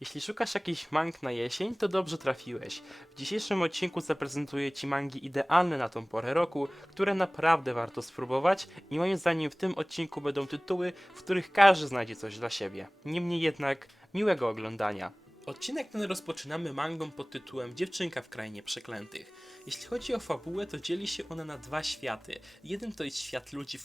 Jeśli szukasz jakichś mang na jesień, to dobrze trafiłeś. W dzisiejszym odcinku zaprezentuję Ci mangi idealne na tą porę roku, które naprawdę warto spróbować i moim zdaniem w tym odcinku będą tytuły, w których każdy znajdzie coś dla siebie. Niemniej jednak, miłego oglądania. Odcinek ten rozpoczynamy mangą pod tytułem Dziewczynka w Krainie Przeklętych. Jeśli chodzi o fabułę, to dzieli się ona na dwa światy. Jeden to jest świat ludzi, w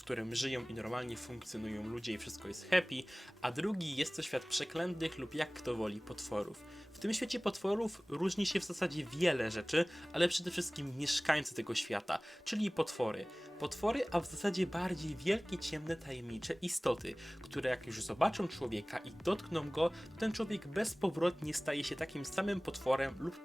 którym żyją i normalnie funkcjonują ludzie i wszystko jest happy, a drugi jest to świat przeklętych lub jak kto woli potworów. W tym świecie potworów różni się w zasadzie wiele rzeczy, ale przede wszystkim mieszkańcy tego świata, czyli potwory. Potwory, a w zasadzie bardziej wielkie, ciemne, tajemnicze istoty, które jak już zobaczą człowieka i dotkną go, to ten człowiek bezpowrotnie staje się takim samym potworem lub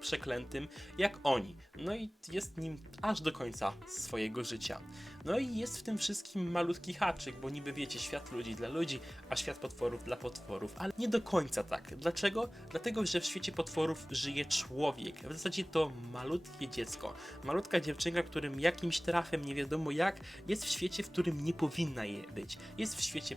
przeklętym jak oni. No i jest nim aż do końca swojego życia. No i jest w tym wszystkim malutki haczyk, bo niby wiecie, świat ludzi dla ludzi, a świat potworów dla potworów, ale nie do końca tak. Dlaczego? Dlatego, że w świecie potworów żyje człowiek. W zasadzie to malutkie dziecko. Malutka dziewczynka, którym jakimś trafem, nie wiadomo jak, jest w świecie, w którym nie powinna je być. Jest w świecie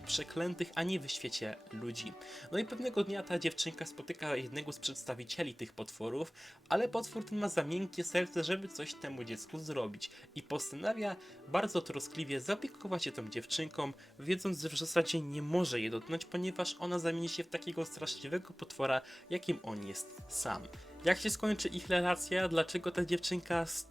przeklętych, a nie w świecie ludzi. No i pewnego dnia ta dziewczynka spotyka jednego z przedstawicieli tych potworów, ale potwór ten ma za miękkie serce, żeby coś temu dziecku zrobić. I postanawia bardzo troskliwie zaopiekować się tą dziewczynką, wiedząc, że w zasadzie nie może jej dotknąć, ponieważ ona zamieni się w takiego straszliwego potwora, jakim on jest sam. Jak się skończy ich relacja, dlaczego ta dziewczynka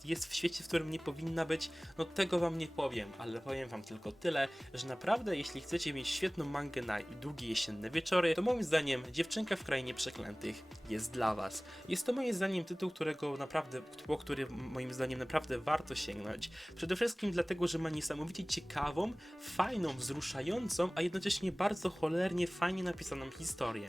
jest w świecie, w którym nie powinna być, no tego wam nie powiem, ale powiem wam tylko tyle, że naprawdę jeśli chcecie mieć świetną mangę na długie jesienne wieczory, to moim zdaniem Dziewczynka w Krainie Przeklętych jest dla was. Jest to moim zdaniem tytuł, którego naprawdę, po który moim zdaniem naprawdę warto sięgnąć. Przede wszystkim dlatego, że ma niesamowicie ciekawą, fajną, wzruszającą, a jednocześnie bardzo cholernie fajnie napisaną historię.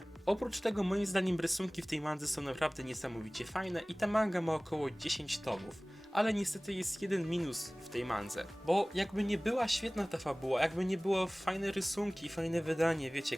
Oprócz tego moim zdaniem rysunki w tej mandze są naprawdę niesamowicie fajne i ta manga ma około 10 tomów. Ale niestety jest jeden minus w tej mandze, bo jakby nie była świetna ta fabuła, jakby nie było fajne rysunki, fajne wydanie, wiecie,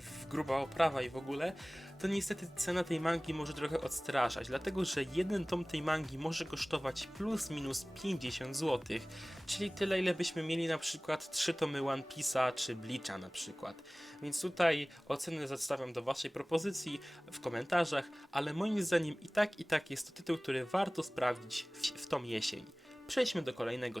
gruba oprawa i w ogóle, to niestety cena tej mangi może trochę odstraszać, dlatego że jeden tom tej mangi może kosztować plus minus 50 zł, czyli tyle ile byśmy mieli na przykład 3 tomy One Piece'a czy Bleacha na przykład. Więc tutaj ocenę zostawiam do waszej propozycji w komentarzach, ale moim zdaniem i tak i tak jest to tytuł, który warto sprawdzić w, w tą jesień. Przejdźmy do kolejnego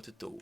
tytułu.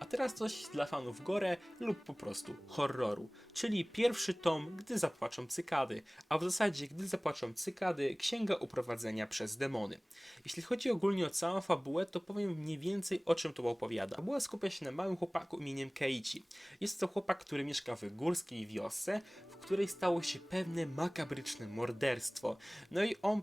A teraz coś dla fanów gore lub po prostu horroru, czyli pierwszy tom Gdy zapłaczą cykady, a w zasadzie Gdy zapłaczą cykady Księga Uprowadzenia przez demony. Jeśli chodzi ogólnie o całą fabułę, to powiem mniej więcej o czym to opowiada. Fabuła skupia się na małym chłopaku imieniem Keiichi. Jest to chłopak, który mieszka w górskiej wiosce, w której stało się pewne makabryczne morderstwo. No i on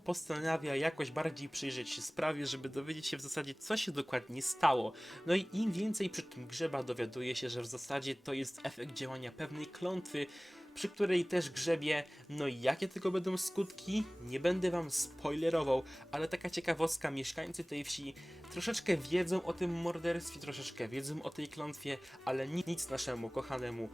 postanawia jakoś bardziej przyjrzeć się sprawie, żeby dowiedzieć się w zasadzie co się dokładnie stało. No i im więcej przy tym grzeba dowiaduje się, że w zasadzie to jest efekt działania pewnej klątwy, przy której też grzebie. No i jakie tego będą skutki? Nie będę wam spoilerował, ale taka ciekawostka, mieszkańcy tej wsi troszeczkę wiedzą o tym morderstwie, troszeczkę wiedzą o tej klątwie, ale ni- nic naszemu kochanemu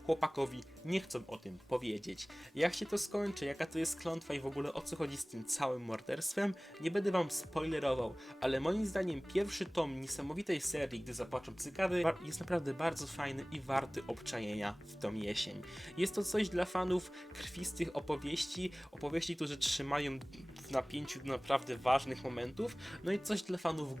chłopakowi nie chcą o tym powiedzieć. Jak się to skończy, jaka to jest klątwa i w ogóle o co chodzi z tym całym morderstwem, nie będę wam spoilerował, ale moim zdaniem pierwszy tom niesamowitej serii, gdy zapłaczą cykady, ba- jest naprawdę bardzo fajny i warty obczajenia w tą jesień. Jest to coś dla fanów krwistych opowieści, opowieści, które trzymają w napięciu do naprawdę ważnych momentów, no i coś dla fanów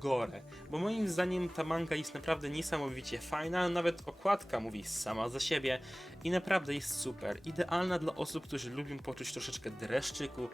gore, bo moim zdaniem ta manga jest naprawdę niesamowicie fajna, nawet okładka mówi sama za siebie i naprawdę jest super, idealna dla osób, którzy lubią poczuć troszeczkę dreszczyku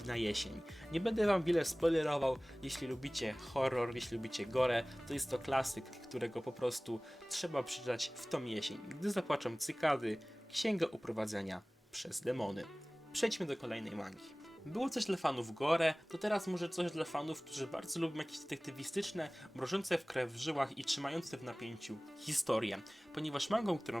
na jesień. Nie będę wam wiele spoilerował, jeśli lubicie horror, jeśli lubicie gore, to jest to klasyk, którego po prostu trzeba przeczytać w tą jesień. Gdy zapłaczą cykady, Księga Uprowadzenia przez demony. Przejdźmy do kolejnej mangi. Było coś dla fanów gore, to teraz może coś dla fanów, którzy bardzo lubią jakieś detektywistyczne, mrożące w krew w żyłach i trzymające w napięciu historie. Ponieważ mangą, którą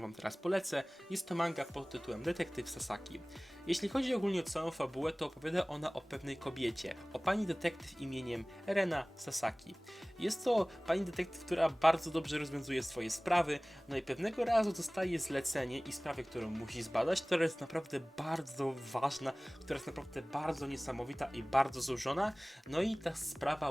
wam teraz polecę, jest to manga pod tytułem Detektyw Sasaki. Jeśli chodzi ogólnie o całą fabułę, to opowiada ona o pewnej kobiecie, o pani detektyw imieniem Rena Sasaki. Jest to pani detektyw, która bardzo dobrze rozwiązuje swoje sprawy, no i pewnego razu dostaje zlecenie i sprawę, którą musi zbadać, która jest naprawdę bardzo ważna, która jest naprawdę bardzo niesamowita i bardzo złożona, no i ta sprawa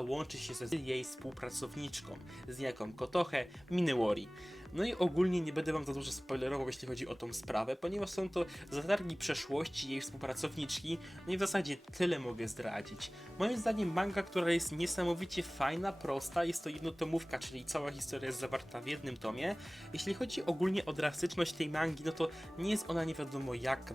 łączy się ze jej współpracowniczką, z niejaką Kotoche Minewori. No i ogólnie nie będę wam za dużo spoilerował, jeśli chodzi o tą sprawę, ponieważ są to zatargi przeszłości jej współpracowniczki, no i w zasadzie tyle mogę zdradzić. Moim zdaniem manga, która jest niesamowicie fajna, prosta, jest to jednotomówka, czyli cała historia jest zawarta w jednym tomie. Jeśli chodzi ogólnie o drastyczność tej mangi, no to nie jest ona nie wiadomo jak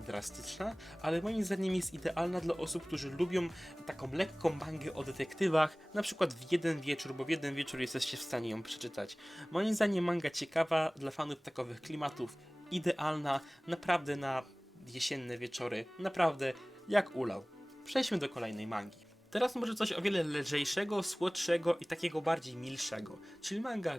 drastyczna, ale moim zdaniem jest idealna dla osób, którzy lubią taką lekką mangę o detektywach, na przykład w jeden wieczór, bo w jeden wieczór jesteście w stanie ją przeczytać. Moim zdaniem manga ciekawa dla fanów takowych klimatów, idealna, naprawdę na jesienne wieczory, naprawdę jak ulał. Przejdźmy do kolejnej mangi. Teraz może coś o wiele lżejszego, słodszego i takiego bardziej milszego, czyli manga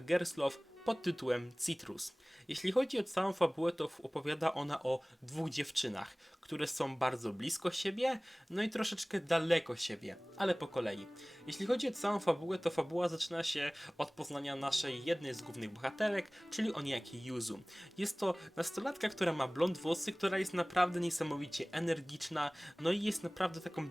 Gerslow pod tytułem Citrus. Jeśli chodzi o całą fabułę, to opowiada ona o dwóch dziewczynach, które są bardzo blisko siebie, no i troszeczkę daleko siebie, ale po kolei. Jeśli chodzi o całą fabułę, to fabuła zaczyna się od poznania naszej jednej z głównych bohaterek, czyli o niejakiej Yuzu. Jest to nastolatka, która ma blond włosy, która jest naprawdę niesamowicie energiczna, no i jest naprawdę taką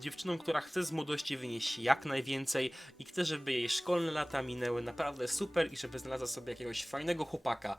dziewczyną, która chce z młodości wynieść jak najwięcej i chce, żeby jej szkolne lata minęły naprawdę super i żeby znalazła sobie jakiegoś fajnego chłopaka.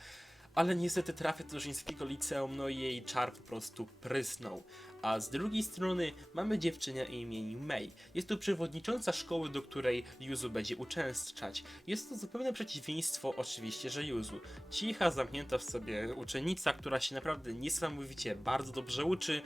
Ale niestety trafia do żeńskiego liceum, no i jej czar po prostu prysnął. A z drugiej strony mamy dziewczynę imieniu May. Jest to przewodnicząca szkoły, do której Yuzu będzie uczęszczać. Jest to zupełne przeciwieństwo oczywiście, że Yuzu. Cicha, zamknięta w sobie uczennica, która się naprawdę niesamowicie bardzo dobrze uczy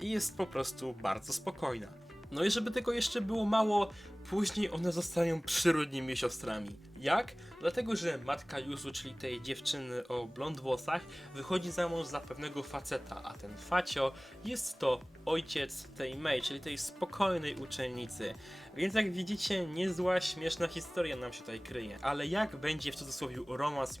i jest po prostu bardzo spokojna. No i żeby tego jeszcze było mało, później one zostają przyrodnimi siostrami. Jak? Dlatego, że matka Yuzu, czyli tej dziewczyny o blond włosach, wychodzi za mąż za pewnego faceta, a ten facio jest to ojciec tej Mei, czyli tej spokojnej uczennicy. Więc jak widzicie, niezła, śmieszna historia nam się tutaj kryje. Ale jak będzie w cudzysłowie romans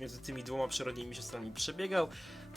między tymi dwoma przyrodnimi siostrami przebiegał,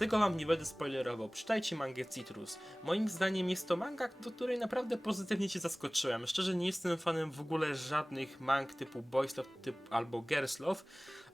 tego wam nie będę spoilerował. Czytajcie mangę Citrus. Moim zdaniem jest to manga, do której naprawdę pozytywnie się zaskoczyłem. Szczerze nie jestem fanem w ogóle żadnych mang typu Boys Love typ, albo Girls Love,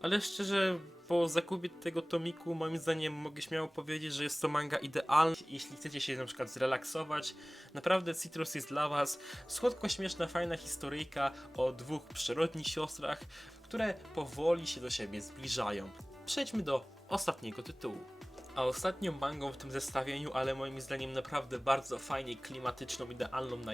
ale szczerze po zakupie tego tomiku moim zdaniem mogę śmiało powiedzieć, że jest to manga idealna, jeśli chcecie się na przykład zrelaksować. Naprawdę Citrus jest dla was słodko-śmieszna, fajna historyjka o dwóch przyrodnich siostrach, które powoli się do siebie zbliżają. Przejdźmy do ostatniego tytułu. A ostatnią mangą w tym zestawieniu, ale moim zdaniem naprawdę bardzo fajnie klimatyczną, idealną na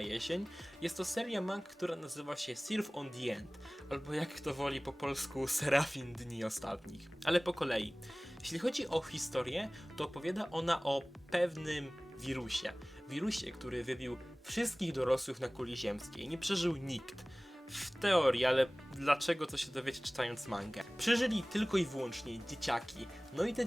jesień, jest to seria mang, która nazywa się Surf on the End, albo jak kto woli po polsku Serafin Dni Ostatnich. Ale po kolei. Jeśli chodzi o historię, to opowiada ona o pewnym wirusie. Wirusie, który wybił wszystkich dorosłych na kuli ziemskiej. Nie przeżył nikt. W teorii, ale dlaczego to się dowiecie czytając mangę? Przeżyli tylko i wyłącznie dzieciaki. No i te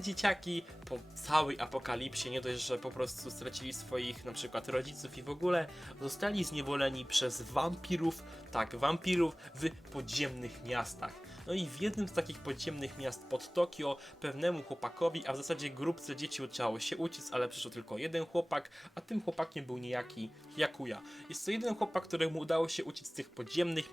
dzieciaki po całej apokalipsie, nie dość, że po prostu stracili swoich na przykład rodziców i w ogóle zostali zniewoleni przez wampirów, tak, wampirów w podziemnych miastach. No i w jednym z takich podziemnych miast pod Tokio pewnemu chłopakowi, a w zasadzie grupce dzieci udało się uciec, ale przyszedł tylko jeden chłopak, a tym chłopakiem był niejaki Yakuya. Jest to jeden chłopak, któremu udało się uciec z tych podziemnych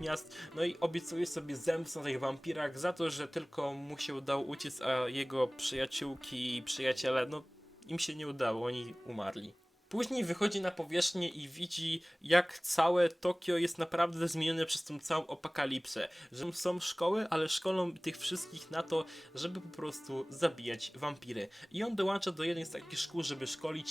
miast, no i obiecuje sobie zemstę tych wampirach za to, że tylko mu się udało uciec, a jego przyjaciółki i przyjaciele, no im się nie udało, oni umarli. Później wychodzi na powierzchnię i widzi, jak całe Tokio jest naprawdę zmienione przez tą całą apokalipsę. Że są szkoły, ale szkolą tych wszystkich na to, żeby po prostu zabijać wampiry. I on dołącza do jednej z takich szkół, żeby szkolić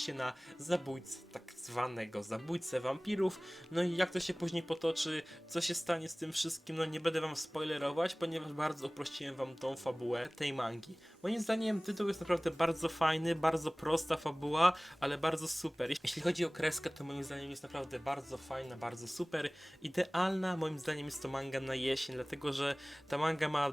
się na zabójcę, tak zwanego zabójcę wampirów. No i jak to się później potoczy, co się stanie z tym wszystkim, no nie będę wam spoilerować, ponieważ bardzo uprościłem wam tą fabułę tej mangi. Moim zdaniem tytuł jest naprawdę bardzo fajny, bardzo prosta fabuła, ale bardzo super. Jeśli chodzi o kreskę, to moim zdaniem jest naprawdę bardzo fajna, bardzo super. Idealna, moim zdaniem jest to manga na jesień, dlatego że ta manga ma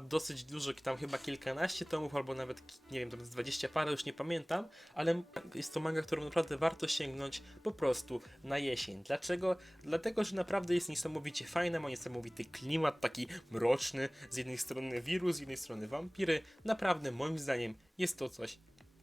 dosyć dużo, tam chyba kilkanaście tomów, albo nawet, nie wiem, tam jest 20 parę, już nie pamiętam, ale jest to manga, którą naprawdę warto sięgnąć po prostu na jesień. Dlaczego? Dlatego, że naprawdę jest niesamowicie fajna, ma niesamowity klimat, taki mroczny, z jednej strony wirus, z jednej strony wampiry. Naprawdę, moim zdaniem, jest to coś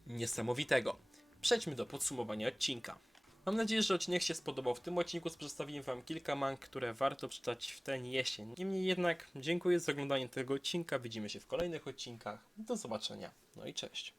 niesamowitego. Przejdźmy do podsumowania odcinka. Mam nadzieję, że odcinek się spodobał. W tym odcinku przedstawiłem Wam kilka mang, które warto przeczytać w ten jesień. Niemniej jednak, dziękuję za oglądanie tego odcinka. Widzimy się w kolejnych odcinkach. Do zobaczenia. No i cześć.